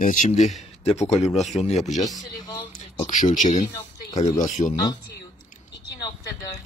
Evet şimdi depo kalibrasyonunu yapacağız. Akış ölçerin kalibrasyonunu. 2.4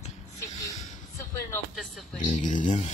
8 0.0 Buraya girelim.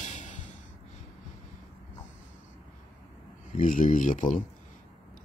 Yüzde yüz yapalım.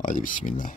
Hadi bismillah.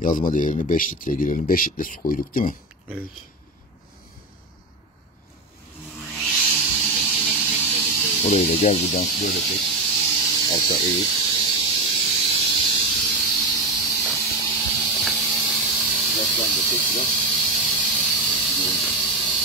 Yazma değerini 5 litre girelim. 5 litre su koyduk değil mi? Evet. Orayı da gel buradan böyle çek. Alta eğip. Yaslan da biraz.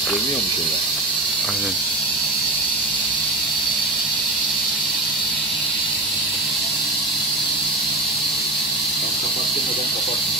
Görünüyor mu şöyle? Aynen. Ben kapattırmadan kapatma.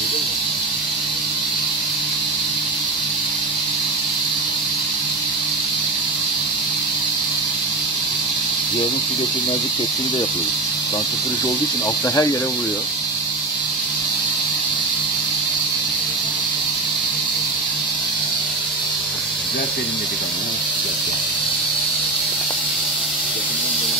Duydun mu? Diğerinin su geçirmezlik testini de yapıyoruz. Santrifriz olduğu için altta her yere vuruyor. Güzel serinledik ama. Güzel.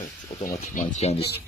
Evet, otomatikman kendisi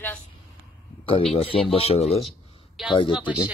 kalibrasyon başarılı. Kaydet dedim.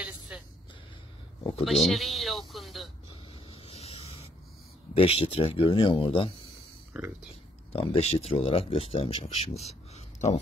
Okudum. Başarıyla okundu. 5 litre görünüyor mu oradan? Evet. Tam 5 litre olarak göstermiş akışımız. Tamam.